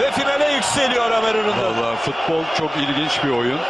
ve finale yükseliyor Ömer Üründür. Vallahi futbol çok ilginç bir oyun.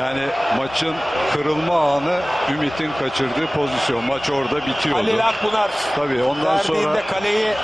Yani maçın kırılma anı Ümit'in kaçırdığı pozisyon. Maç orada bitiyordu. Halil Akbunar Tabii ondan sonra kaleyi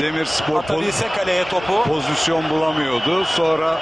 Demirspor poz- kaleye topu. pozisyon bulamıyordu. Sonra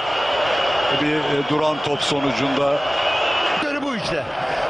bir e, duran top sonucunda bu işte.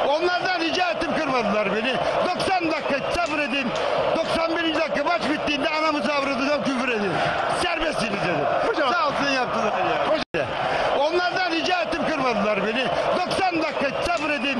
Onlardan rica ettim kırmadılar beni. 90 dakika sabredin. 91. dakika maç bittiğinde anamızı avradına Onlardan rica ettim kırmadılar beni. 90 dakika sabredin.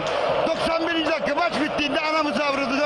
91. dakika maç bittiğinde anamı savradı.